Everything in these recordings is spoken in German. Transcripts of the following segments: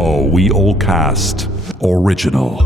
Oh We All Cast Original.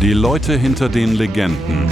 Die Leute hinter den Legenden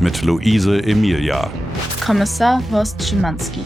mit Luise Emilia. Kommissar Horst Schimanski.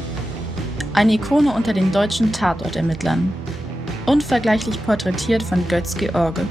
Eine Ikone unter den deutschen Tatortermittlern. Unvergleichlich porträtiert von Götz George.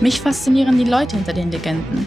Mich faszinieren die Leute hinter den Legenden.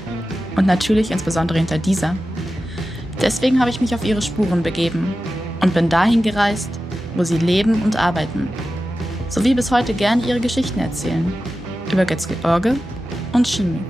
Und natürlich insbesondere hinter dieser. Deswegen habe ich mich auf ihre Spuren begeben und bin dahin gereist, wo sie leben und arbeiten. Sowie bis heute gerne ihre Geschichten erzählen. Über Götz George und Chemie.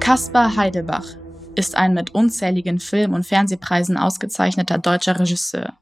Kaspar Heidelbach ist ein mit unzähligen Film- und Fernsehpreisen ausgezeichneter deutscher Regisseur.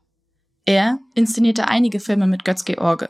Er inszenierte einige Filme mit Götz George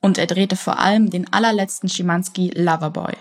und er drehte vor allem den allerletzten Schimanski Loverboy.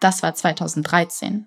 Das war 2013.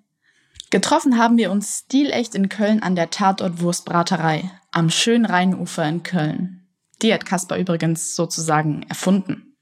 Getroffen haben wir uns stilecht in Köln an der Tatort-Wurstbraterei am schönen Rheinufer in Köln. Die hat Kaspar übrigens sozusagen erfunden.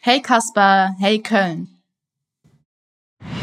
Hey Kaspar, hey Köln.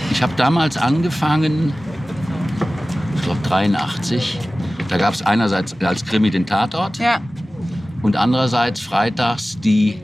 Ich habe damals angefangen, ich glaube 83. Da gab es einerseits als Krimi den Tatort Ja, und andererseits freitags die,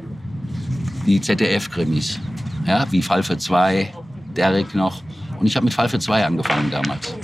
die ZDF-Krimis. Ja, wie Fall für zwei, Derek noch. Und ich habe mit Fall für zwei angefangen damals.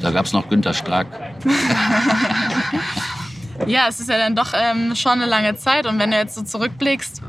Da gab es noch Günter Strack. ja, es ist ja dann doch ähm, schon eine lange Zeit. Und wenn du jetzt so zurückblickst,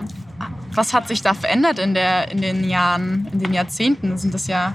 was hat sich da verändert in, der, in den Jahren, in den Jahrzehnten? Sind das ja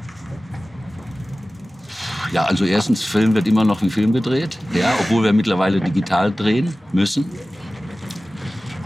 Ja, also erstens, Film wird immer noch wie Film gedreht, ja, obwohl wir mittlerweile digital drehen müssen.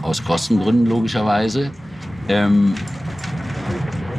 Aus Kostengründen logischerweise. Ähm,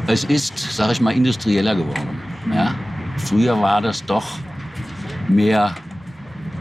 es ist, sag ich mal, industrieller geworden. Ja. Früher war das doch mehr,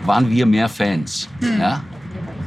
waren wir mehr Fans. Ja.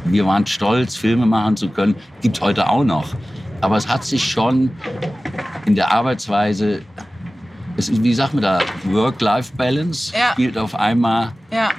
Wir waren stolz, Filme machen zu können. Gibt heute auch noch. Aber es hat sich schon in der Arbeitsweise es ist, wie sagt man da, Work-Life-Balance Ja. spielt auf einmal ja,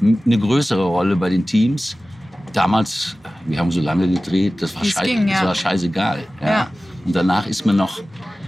eine größere Rolle bei den Teams. Damals, wir haben so lange gedreht, das war, schei ging, ja. das war scheißegal. Und danach ist man noch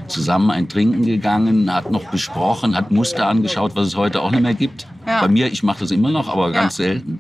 zusammen ein Trinken gegangen, hat noch besprochen, hat Muster angeschaut, was es heute auch nicht mehr gibt. Ja. Bei mir, ich mache das immer noch, aber ganz selten.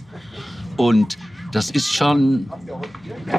Und das ist schon,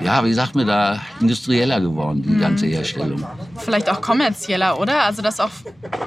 ja, wie sagt man da, industrieller geworden, Mhm. die ganze Herstellung. vielleicht auch kommerzieller, oder? Also das auch,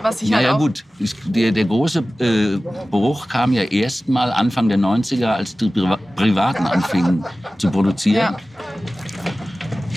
was ich Ja, halt ja auch... gut. Ich- Der, der große äh, Bruch kam ja erst mal Anfang der 90er, als die Priva Privaten anfingen zu produzieren.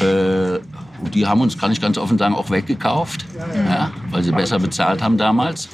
Äh, und die haben uns, kann ich ganz offen sagen, auch weggekauft, ja, weil sie besser bezahlt haben damals.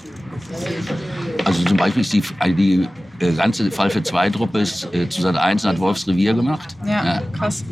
Also zum Beispiel ist die, die äh, ganze Fall für zwei Truppe ist äh, zu Sat 1 hat Wolfs Revier gemacht. Ja, krass.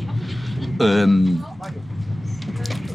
Ähm,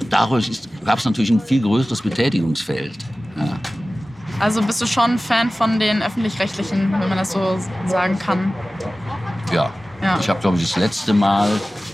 dadurch gab es natürlich ein viel größeres Betätigungsfeld. Ja. Also bist du schon Fan von den Öffentlich-Rechtlichen, wenn man das so sagen kann? Ja. Ja. Ich habe, glaube ich, das letzte Mal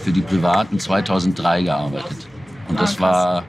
für die Privaten 2003 gearbeitet. Und das Ah, war ein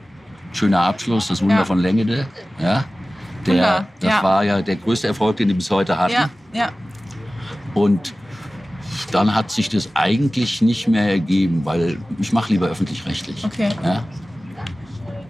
schöner Abschluss, das Wunder Ja. von Lengede. Ja. Der, Wunder, das ja. war ja der größte Erfolg, den die bis heute hatten. Ja, ja. Und dann hat sich das eigentlich nicht mehr ergeben, weil ich mache lieber öffentlich-rechtlich. Okay. Ja.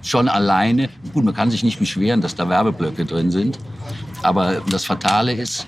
Schon alleine, gut, man kann sich nicht beschweren, dass da Werbeblöcke drin sind. Aber das Fatale ist,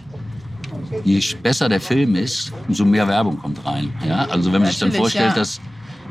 je besser der Film ist, umso mehr Werbung kommt rein. Ja? Also wenn man sich dann Natürlich, vorstellt, ja. dass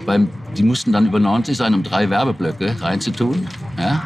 beim, die mussten dann über 90 sein, um drei Werbeblöcke reinzutun. Ja?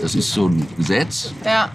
Das ist so ein Gesetz. Ja,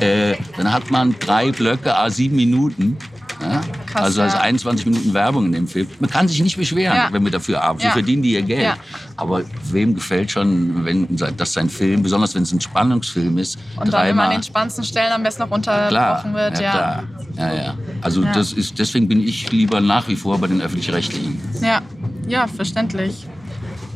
Äh, dann hat man drei Blöcke, a sieben Minuten. Ja? Krass, also ja. 21 Minuten Werbung in dem Film. Man kann sich nicht beschweren, Ja. wenn wir dafür arbeiten. So Ja. verdienen die ihr Geld. Ja. Aber wem gefällt schon, wenn dass sein Film, besonders wenn es ein Spannungsfilm ist, und dann immer dreimal an den spannendsten Stellen am besten noch unterbrochen wird. ja, Ja, klar. Ja, ja. Also das ist, deswegen bin ich lieber nach wie vor bei den öffentlich-rechtlichen. ja. Ja verständlich.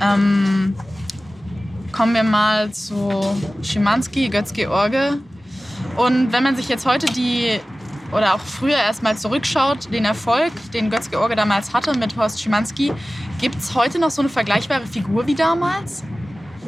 Ähm, kommen wir mal zu Schimanski, Götz George. Und wenn man sich jetzt heute die, oder auch früher erstmal zurückschaut, den Erfolg, den Götz George damals hatte mit Horst Schimanski, gibt es heute noch so eine vergleichbare Figur wie damals?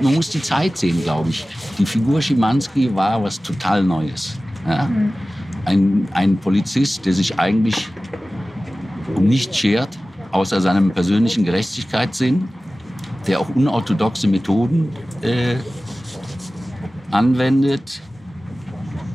Man muss die Zeit sehen, glaube ich. Die Figur Schimanski war was total Neues. Ja? Ein, ein Polizist, der sich eigentlich um nichts schert, außer seinem persönlichen Gerechtigkeitssinn, der auch unorthodoxe Methoden äh, anwendet,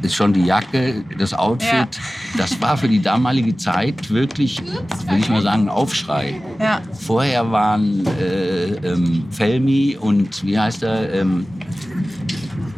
ist schon die Jacke, das Outfit. Das war für die damalige Zeit wirklich, würde ich mal sagen, ein Aufschrei. Ja. Vorher waren äh, ähm, Felmi und wie heißt er? Ähm,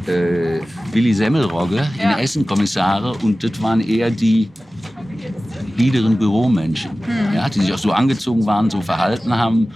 äh, Willi Semmelrogge Ja. in Essen Kommissare und das waren eher die biederen Büromenschen, Hm. ja, die sich auch so angezogen waren, so verhalten haben.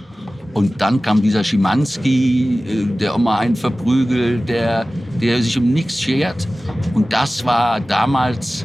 Und dann kam dieser Schimanski, äh, der auch mal einen verprügelt, der, der sich um nichts schert. Und das war damals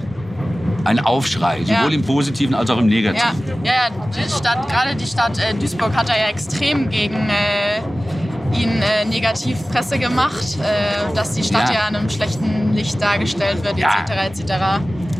ein Aufschrei, sowohl Ja. im Positiven als auch im Negativen. ja, ja die Stadt, gerade die Stadt äh, Duisburg hat da ja extrem gegen äh, ihn äh, Negativpresse gemacht, äh, dass die Stadt Ja. ja. in einem schlechten Licht dargestellt wird, etc. etc.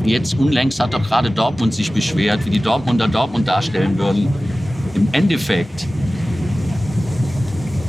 Jetzt unlängst hat doch gerade Dortmund sich beschwert, wie die Dortmunder Dortmund darstellen würden. Im Endeffekt,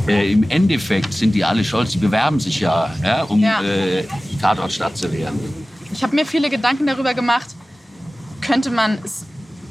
äh, im Endeffekt sind die alle stolz. Die bewerben sich ja, ja um Ja. Äh, Tatortstadt zu werden. Ich habe mir viele Gedanken darüber gemacht, könnte man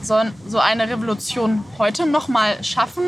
so, so eine Revolution heute noch mal schaffen?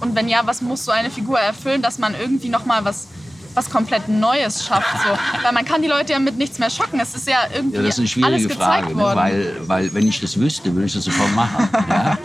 Und wenn ja, was muss so eine Figur erfüllen, dass man irgendwie noch mal was, was komplett Neues schafft? So. Weil man kann die Leute ja mit nichts mehr schocken. Es ist ja irgendwie Ja, das ist eine schwierige gezeigt Frage, ne? worden. weil, weil wenn ich das wüsste, würde ich das sofort machen. ja?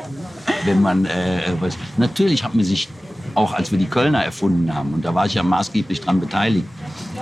Wenn man, äh, was, natürlich hat man sich, auch als wir die Kölner erfunden haben, und da war ich ja maßgeblich daran beteiligt,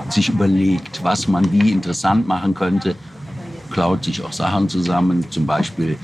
sich überlegt, was man wie interessant machen könnte, klaut sich auch Sachen zusammen, zum Beispiel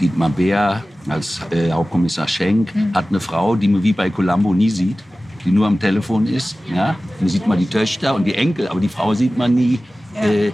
Dietmar Bär als äh, Hauptkommissar Schenk hat eine Frau, die man wie bei Columbo nie sieht, die nur am Telefon ist. Ja? Man sieht man die Töchter und die Enkel, aber die Frau sieht man nie. Äh,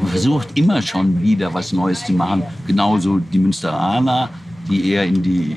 man versucht immer schon wieder was Neues zu machen. Genauso die Münsteraner, die eher in die,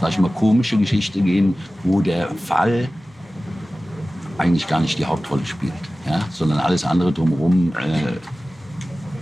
sag ich mal, komische Geschichte gehen, wo der Fall eigentlich gar nicht die Hauptrolle spielt, ja? sondern alles andere drumherum äh,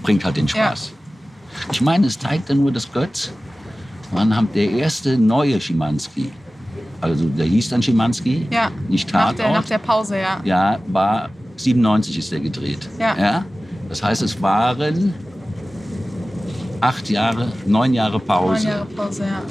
bringt halt den Spaß. Ich meine, es zeigt ja nur, dass Götz wann haben der erste neue Schimanski, also der hieß dann Schimanski, ja, nicht nach Tatort, der, nach der Pause, ja. ja, war 97 ist der gedreht. Ja. Das heißt, es waren acht Jahre, neun Jahre Neun Pause. Jahre Pause, ja.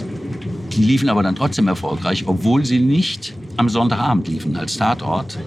Die liefen aber dann trotzdem erfolgreich, obwohl sie nicht am Sonntagabend liefen als Tatort,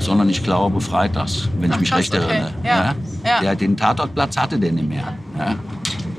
sondern ich glaube freitags, wenn Ach, ich mich krass, recht okay. erinnere. Ja, ja. Der, den Tatortplatz hatte der nicht mehr. Ja?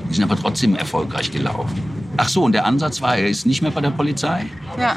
Die sind aber trotzdem erfolgreich gelaufen. Ach so, und der Ansatz war, er ist nicht mehr bei der Polizei ja.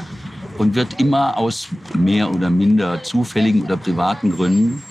Und wird immer aus mehr oder minder zufälligen oder privaten Gründen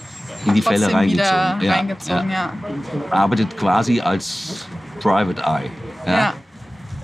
in die Fälle reingezogen. Ja, reingezogen, ja. Arbeitet quasi als Private Eye. ja.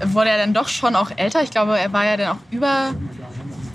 Wurde er dann doch schon auch älter? Ich glaube, er war ja dann auch über,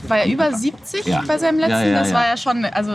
war er über 70 Ja. bei seinem letzten. Ja, ja, das ja. war ja schon also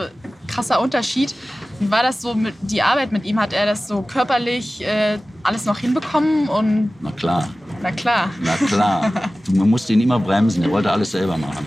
krasser Unterschied. Wie war das so mit die Arbeit mit ihm? Hat er das so körperlich äh, alles noch hinbekommen? Und Na klar, na klar. na klar. Man musste ihn immer bremsen, er wollte alles selber machen.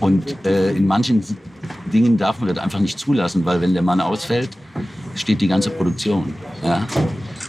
Und äh, in manchen Dingen darf man das einfach nicht zulassen, weil wenn der Mann ausfällt, steht die ganze Produktion. Ja?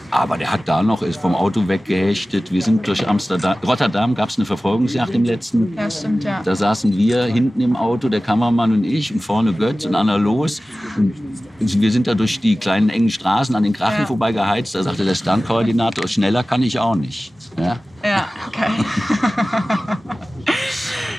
Aber der hat da noch, ist vom Auto weggehechtet. Wir sind durch Amsterdam, Rotterdam gab es eine Verfolgungsjagd im letzten. Ja, stimmt, ja. Da saßen wir hinten im Auto, der Kameramann und ich, und vorne Götz und Anna Los. Und wir sind da durch die kleinen engen Straßen an den Krachen Ja. vorbei geheizt. Da sagte der Stunt-Koordinator, schneller kann ich auch nicht. Ja? Ja, geil.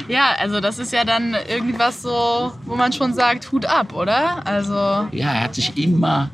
ja, also das ist ja dann irgendwas so, wo man schon sagt, Hut ab, oder? Also, ja, er hat sich immer,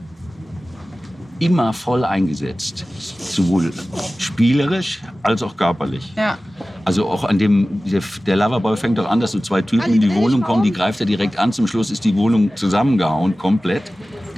immer voll eingesetzt. Sowohl spielerisch als auch körperlich. ja. Also auch an dem, der, der Loverboy fängt doch an, dass so zwei Typen in die Wohnung kommen, die greift er direkt an. Zum Schluss ist die Wohnung zusammengehauen, komplett.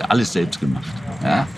Alles selbst gemacht. Ja?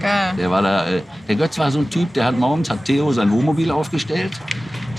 Geil. Der, war da, äh, der Götz war so ein Typ, der hat morgens hat Theo sein Wohnmobil aufgestellt,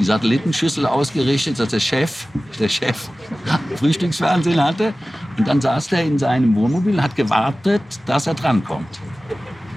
die Satellitenschüssel ausgerichtet, dass der Chef, der Chef Frühstücksfernsehen hatte. Und dann saß der in seinem Wohnmobil und hat gewartet, dass er drankommt.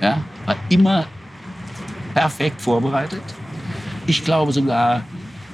Ja? War immer perfekt vorbereitet. Ich glaube sogar,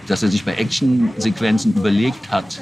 dass er sich bei Actionsequenzen überlegt hat,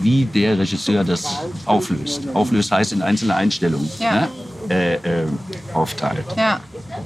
wie der Regisseur das auflöst. Auflöst heißt in einzelne Einstellungen Ja. ne? äh, äh, aufteilt. Ja.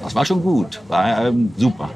Das war schon gut, war ähm, super.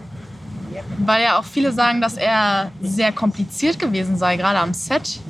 Weil ja auch viele sagen, dass er sehr kompliziert gewesen sei, gerade am Set.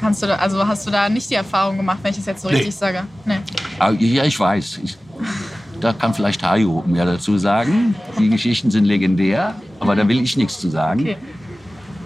Kannst du da, also hast du da nicht die Erfahrung gemacht, wenn ich das jetzt so Nee. richtig sage? Nee. Aber, ja, ich weiß. Ich, da kann vielleicht Hajo mehr dazu sagen. Die Geschichten sind legendär, aber da will ich nichts zu sagen. Okay.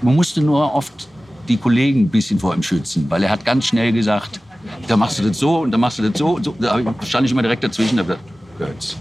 Man musste nur oft die Kollegen ein bisschen vor ihm schützen, weil er hat ganz schnell gesagt, da machst du das so und da machst du das so. Und so. Da ich- stand ich immer direkt dazwischen und hab gesagt, Götz,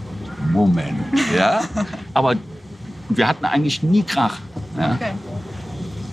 Moment. Ja? Aber wir hatten eigentlich nie Krach. Ja? Okay.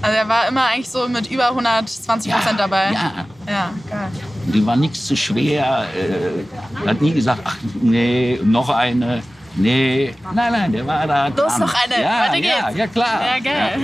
Also er war immer eigentlich so mit über 120 Prozent dabei. Ja, Ja, geil. die war nichts zu schwer. Äh, er hat nie gesagt, ach nee, noch eine. Nee, nein, nein, der war da. Los, dran. noch eine, Ja, weiter ja, geht's. ja, klar. Ja, geil.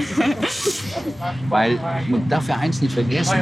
Weil man darf ja eins nicht vergessen.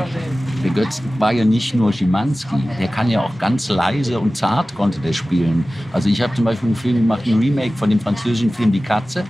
Der Götz war ja nicht nur Schimanski, der kann ja auch ganz leise und zart konnte der spielen. Also ich habe zum Beispiel einen Film gemacht, ein Remake von dem französischen Film Die Katze.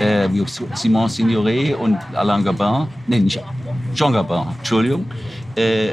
Äh, wie Simon Signoret und Alain Gabin, nee, nicht Jean Gabin, Entschuldigung, äh,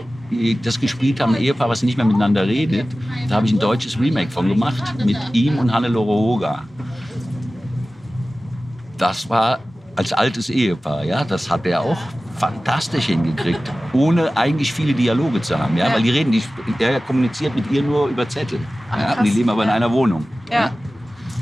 das gespielt haben, ein Ehepaar, was nicht mehr miteinander redet. Da habe ich ein deutsches Remake von gemacht mit ihm und Hannelore Hoga das war als altes Ehepaar, ja, das hat er auch fantastisch hingekriegt, ohne eigentlich viele Dialoge zu haben, ja, Ja. weil die reden, die, er kommuniziert mit ihr nur über Zettel, ja, und die leben aber in einer Wohnung. Ja.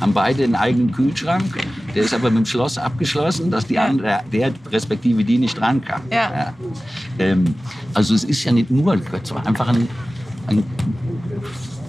Haben beide einen eigenen Kühlschrank, der ist aber mit dem Schloss abgeschlossen, dass die andere, der respektive die nicht ran kann. Ja. Ähm, also es ist ja nicht nur, es war einfach ein, ein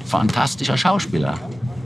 fantastischer Schauspieler.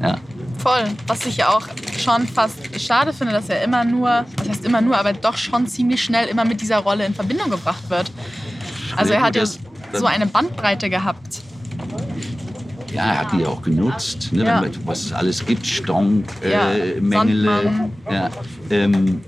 Ja. Voll. Was ich ja auch schon fast schade finde, dass er immer nur, was heißt immer nur, aber doch schon ziemlich schnell immer mit dieser Rolle in Verbindung gebracht wird. Also er hat ja Das- so eine Bandbreite gehabt. Ja, er hat die ja auch genutzt, ne, Ja. damit, was es alles gibt, Stonk, äh, Ja. Sandmann. Ja, ähm,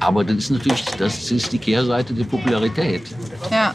aber das ist natürlich, das ist die Kehrseite der Popularität. Ja.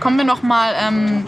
Kommen wir noch mal, ähm,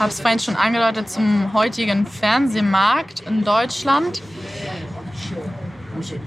habe es vorhin schon angedeutet, zum heutigen Fernsehmarkt in Deutschland.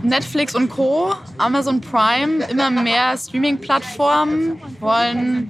Netflix und Co., Amazon Prime, immer mehr Streaming-Plattformen wollen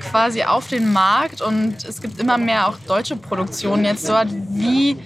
quasi auf den Markt und es gibt immer mehr auch deutsche Produktionen jetzt dort. Wie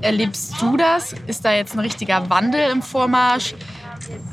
erlebst du das? Ist da jetzt ein richtiger Wandel im Vormarsch?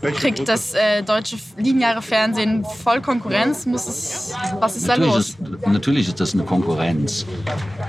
Kriegt das äh, deutsche lineare Fernsehen voll Konkurrenz? Muss es, was ist da Natürlich los? ist, natürlich ist das eine Konkurrenz,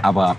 aber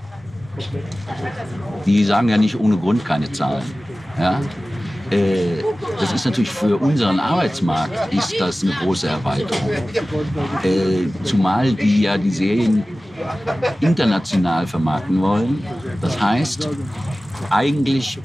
die sagen ja nicht ohne Grund keine Zahlen. Ja? Äh, Das ist natürlich für unseren Arbeitsmarkt ist das eine große Erweiterung. Äh, Zumal die ja die Serien international vermarkten wollen. Das heißt, eigentlich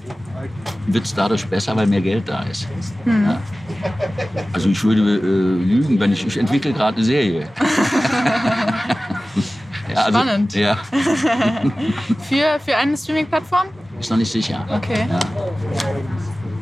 wird es dadurch besser, weil mehr Geld da ist. Ja? Also ich würde äh, lügen, wenn ich, ich entwickle gerade eine Serie. ja, also, Spannend. Ja, Für, für eine Streaming-Plattform? ist noch nicht sicher. Okay. Ja.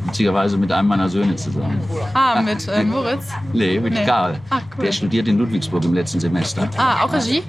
Witzigerweise mit einem meiner Söhne zusammen. Ah, mit äh, Moritz. Nee, mit Nee. Karl. Ah, cool. Der studiert in Ludwigsburg im letzten Semester. Ah, auch Regie?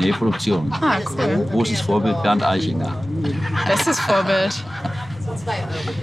Nee, Produktion. Ah, cool. Großes Vorbild Bernd Eichinger. Bestes Vorbild.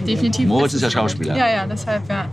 Definitiv. Moritz ist ja Schauspieler. Ja, ja, deshalb, ja.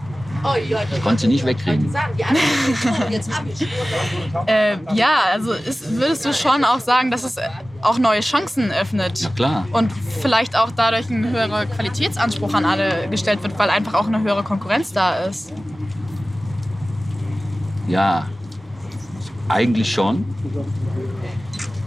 Ich konnte sie nicht wegkriegen. Äh, ja, also ist, würdest du schon auch sagen, dass es auch neue Chancen öffnet? Ja, klar. Und vielleicht auch dadurch ein höherer Qualitätsanspruch an alle gestellt wird, weil einfach auch eine höhere Konkurrenz da ist. Ja, eigentlich schon.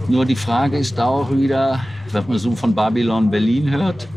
Nur die Frage ist da auch wieder, wenn man so von Babylon Berlin hört,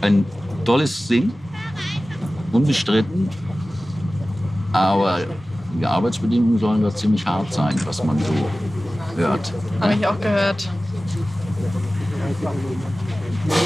ein tolles Sing, unbestritten, aber die Arbeitsbedingungen sollen da ziemlich hart sein, was man so hört. Habe ich auch gehört.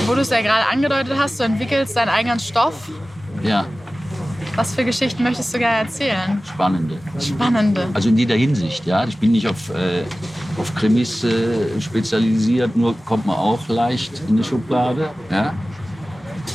Wo du es ja gerade angedeutet hast, du entwickelst deinen eigenen Stoff. Ja, Was für Geschichten möchtest du gerne erzählen? spannende. Spannende. Also in jeder Hinsicht, ja. Ich bin nicht auf, äh, auf Krimis äh, spezialisiert, nur kommt man auch leicht in die Schublade, ja.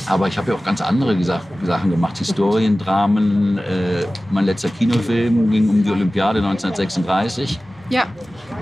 Aber ich habe ja auch ganz andere Gesa- Sachen gemacht, Historiendramen. Äh, mein letzter Kinofilm ging um die Olympiade 1936. Ja,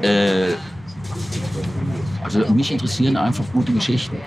Äh, also mich interessieren einfach gute Geschichten.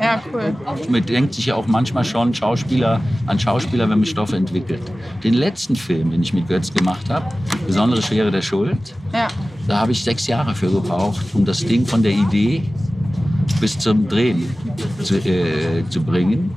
ja, cool. Man denkt sich ja auch manchmal schon Schauspieler an Schauspieler, wenn man Stoffe entwickelt. Den letzten Film, den ich mit Götz gemacht habe, Besondere Schwere der Schuld, Ja, da habe ich sechs Jahre für gebraucht, um das Ding von der Idee bis zum Drehen zu, äh, zu bringen,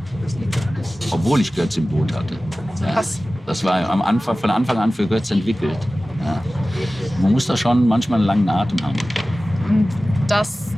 obwohl ich Götz im Boot hatte. Ja, das war am Anfang, von Anfang an für Götz entwickelt. Ja. Man muss da schon manchmal einen langen Atem haben. das,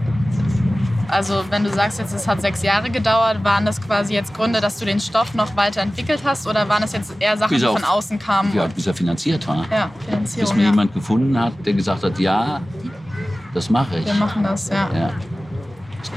also wenn du sagst jetzt, es hat sechs Jahre gedauert, waren das quasi jetzt Gründe, dass du den Stoff noch weiterentwickelt hast oder waren das jetzt eher Sachen, Bis die von außen kamen? Ja, bis er finanziert war. Ja, Bis Finanzierung, mir ja. jemand gefunden hat, der gesagt hat, ja, das mache ich. Wir machen das, ja. Ja.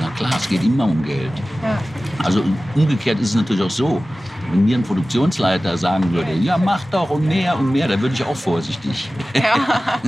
Na klar, es geht immer um Geld. Ja. Also umgekehrt ist es natürlich auch so. Wenn mir ein Produktionsleiter sagen würde, ja mach doch und mehr und mehr, dann würde ich auch vorsichtig. Ja.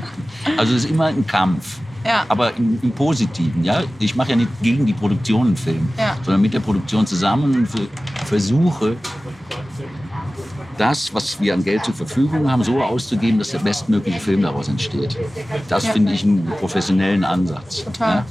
Also es ist immer ein Kampf. Ja. Aber im, im Positiven, ja. Ich mache ja nicht gegen die Produktion einen Film, Ja. sondern mit der Produktion zusammen und ver- versuche, das, was wir an Geld zur Verfügung haben, so auszugeben, dass der bestmögliche Film daraus entsteht. Das Ja. finde ich einen professionellen Ansatz. Total.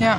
Ja.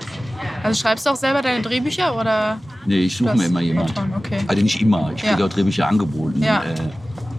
Also schreibst du auch selber deine Drehbücher oder? Nee, ich suche Das mir immer jemanden. Okay. Also nicht immer. Ich Ja. kriege auch Drehbücher angeboten. Ja. Äh,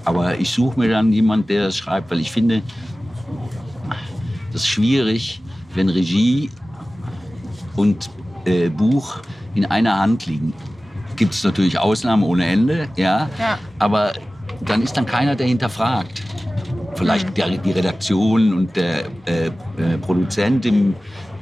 aber ich suche mir dann jemanden, der es schreibt, weil ich finde, das ist schwierig, wenn Regie und äh, Buch in einer Hand liegen. Gibt es natürlich Ausnahmen ohne Ende, ja. Ja. Aber dann ist dann keiner, der hinterfragt. Vielleicht Mhm. der, die Redaktion und der äh, äh, Produzent im,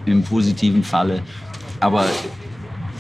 im positiven Falle. Aber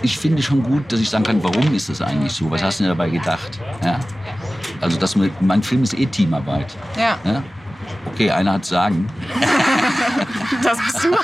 ich finde schon gut, dass ich sagen kann, warum ist das eigentlich so? Was hast du denn dabei gedacht? Ja. Also dass man, mein Film ist eh Teamarbeit. Ja, Ja? Okay, einer hat sagen. das bist du.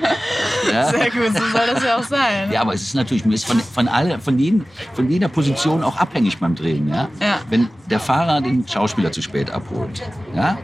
Ja? Sehr gut, so soll das ja auch sein. Ja, aber es ist natürlich, man ist von, von, alle, von, jeden, von jeder Position auch abhängig beim Drehen. Ja? Ja. Wenn der Fahrer den Schauspieler zu spät abholt, ja?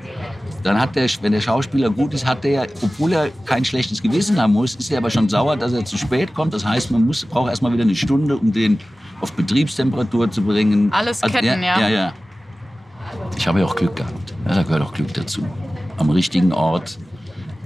dann hat der, wenn der Schauspieler gut ist, hat der, obwohl er kein schlechtes Gewissen haben muss, ist er aber schon sauer, dass er zu spät kommt. Das heißt, man muss, braucht erstmal wieder eine Stunde, um den auf Betriebstemperatur zu bringen. Alles Ketten, ja. ja. Ja, ja. Ich habe ja auch Glück gehabt. Ja, da gehört auch Glück dazu. Am richtigen Ort,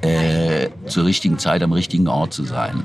äh, zur richtigen Zeit am richtigen Ort zu sein.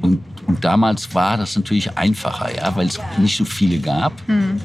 Und, und damals war das natürlich einfacher, ja, weil es nicht so viele gab. Hm.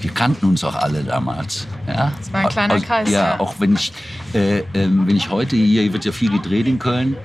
Wir kannten uns auch alle damals. Ja? Es war ein kleiner Auch- Kreis, Ja, ja. auch wenn ich, äh, ähm, wenn ich heute hier, hier wird ja viel gedreht in Köln,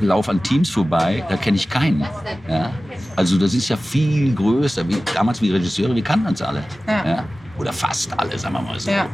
laufe an Teams vorbei, da kenne ich keinen. Ja? Also das ist ja viel größer. Wie, damals wie Regisseure, wir kannten uns alle. Ja. Oder fast alle, sagen wir mal so. Ja.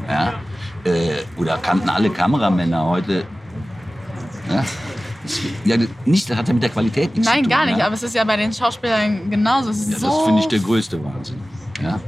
Äh, oder kannten alle Kameramänner heute. Ja? Ja, nicht, das hat ja mit der Qualität nichts zu Nein, tun. gar nicht, ja? aber es ist ja bei den Schauspielern genauso. Ja, so das finde ich der größte Wahnsinn. Ja?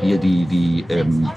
Hier die, die ähm,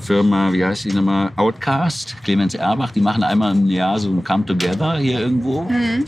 Firma, wie heißt die nochmal? Outcast, Clemens Erbach, die machen einmal im Jahr so ein Come Together hier irgendwo. Mhm.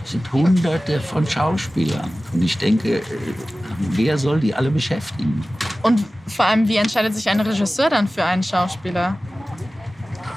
Das sind hunderte von Schauspielern. Und ich denke, äh, wer soll die alle beschäftigen? Und vor allem, wie entscheidet sich ein Regisseur dann für einen Schauspieler?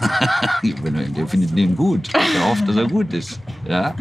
Er- Der findet den gut. Der hofft, dass er gut ist. Ja?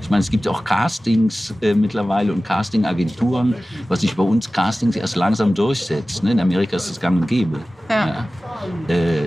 Ich meine, es gibt auch Castings äh, mittlerweile und Castingagenturen, was sich bei uns Castings erst langsam durchsetzt. Ne? In Amerika ist das gang und gäbe. Ja. Äh,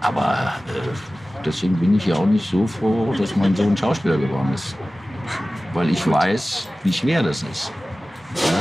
aber äh, deswegen bin ich ja auch nicht so froh, dass mein Sohn Schauspieler geworden ist. Weil ich weiß, wie schwer das ist. Ja?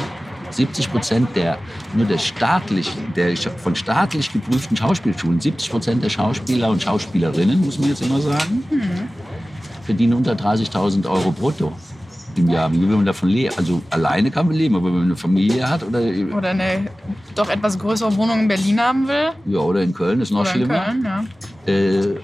70 Prozent der, nur der staatlichen, der von staatlich geprüften Schauspielschulen, 70 Prozent der Schauspieler und Schauspielerinnen, muss man jetzt immer sagen, verdienen unter 30.000 Euro brutto im Jahr. Wie will man davon leben? Also alleine kann man leben, aber wenn man eine Familie hat oder, Oder eine doch etwas größere Wohnung in Berlin haben will? ja, oder in Köln, ist noch Oder in schlimmer. Köln, ja. Äh,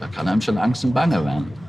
da kann einem schon Angst und Bange werden.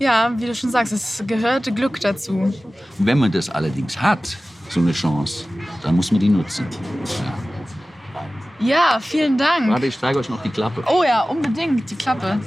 Ja, wie du schon sagst, es gehört Glück dazu. Wenn man das allerdings hat, so eine Chance, dann muss man die nutzen. Ja. Ja, vielen Dank. Warte, ich zeige euch noch die Klappe. Oh ja, unbedingt, die Klappe.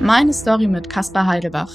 Meine Story mit Caspar Heidelbach.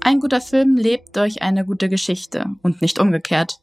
Ein guter Film lebt durch eine gute Geschichte und nicht umgekehrt.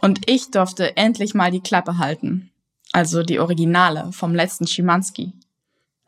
Und ich durfte endlich mal die Klappe halten. Also die Originale vom letzten Schimanski.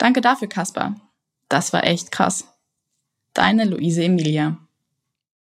Danke dafür, Caspar. Das war echt krass. Deine Luise Emilia.